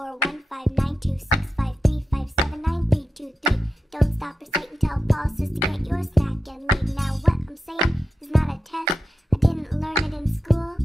four one five nine two six five three five seven nine three two three. Don't stop reciting till Paul says to get your snack and leave. Now what I'm saying is not a test. I didn't learn it in school,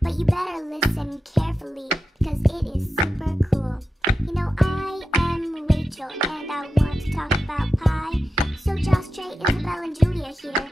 but you better listen carefully because it is super cool. You know I am Rachel and I want to talk about pi. So Josh, Trey, Isabel, and Julia here.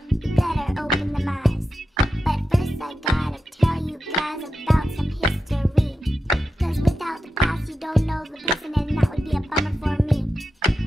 Don't know the person, and that would be a bummer for me.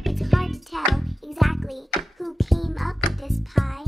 It's hard to tell exactly who came up with this pi.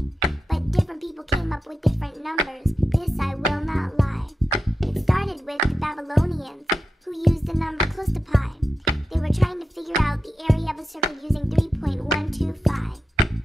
But different people came up with different numbers. This I will not lie. It started with the Babylonians who used the number close to pi. They were trying to figure out the area of a circle using 3.125.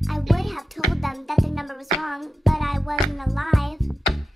I would have told them that their number was wrong, but I wasn't alive.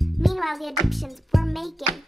Meanwhile, the Egyptians were making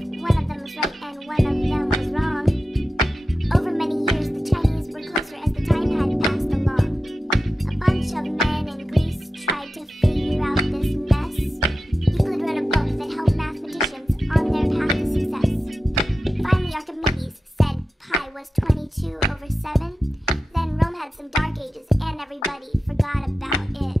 was 22 over 7. Then Rome had some dark ages and everybody forgot about it.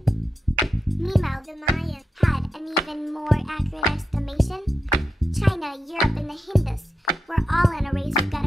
Meanwhile, the Mayans had an even more accurate estimation. China, Europe, and the Hindus were all in a race for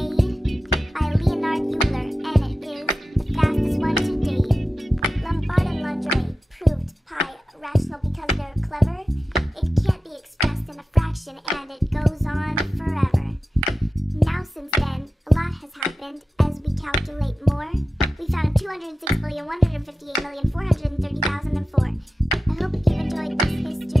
happened as we calculate more. We found 206,158,430,004. I hope you've enjoyed this history